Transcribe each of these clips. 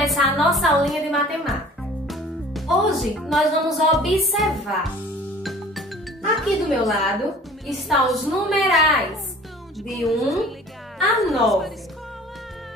começar a nossa aulinha de matemática. Hoje nós vamos observar. Aqui do meu lado estão os numerais de 1 a 9.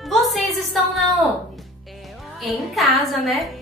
Vocês estão na onde? Em casa, né?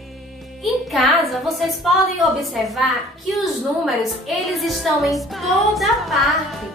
Em casa, vocês podem observar que os números, eles estão em toda parte.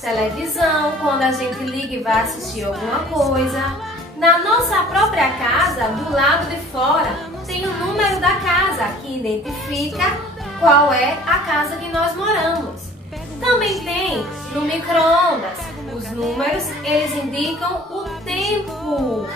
Televisão, quando a gente liga e vai assistir alguma coisa. Na nossa própria casa, do lado de fora, tem o número da casa, que identifica qual é a casa que nós moramos. Também tem no micro-ondas. Os números, eles indicam o tempo.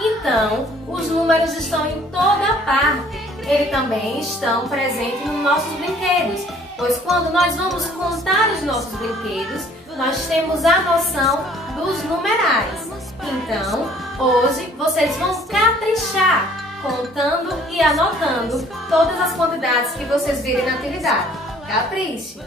Então, os números estão em toda parte. Eles também estão presentes nos nossos brinquedos, pois quando nós vamos contar os nossos brinquedos, nós temos a noção dos numerais. Então, hoje vocês vão caprichar contando e anotando todas as quantidades que vocês virem na atividade. Capriche!